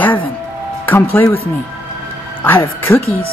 Gavin, come play with me. I have cookies.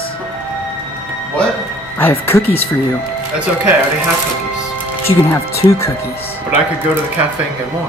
What? I have cookies for you. That's okay, I already have cookies. But you can have two cookies. But I could go to the cafe and get more.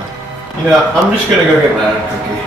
You know, I'm just gonna go get my own cookie.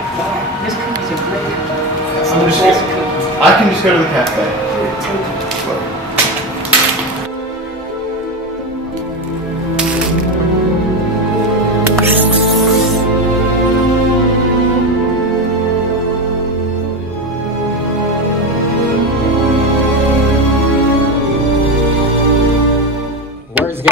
His cookies are great. I'm just gonna. I can just go to the cafe.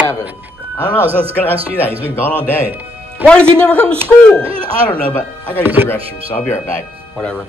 Gavin? I don't know. I was just gonna ask you that. He's been gone all day. Why does he never come to school? I don't know, but I gotta use the restroom, so I'll be right back. Whatever.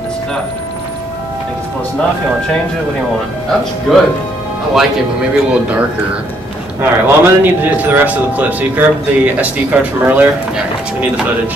This stuff. Think it's close enough? You want to change it? What do you want? That's good. I like it, but maybe a little darker. Alright, well, I'm going to need to do to the rest of the clip. So you grabbed the SD card from earlier? Yeah, We need the footage.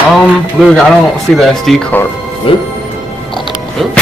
Um, Luke, I don't see the SD card. Luke? Luke?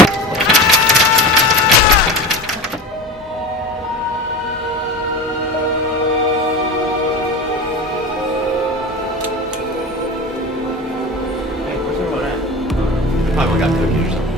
Hey, where's everyone at? Probably got cookies or something.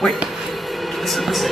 Wait, listen, listen.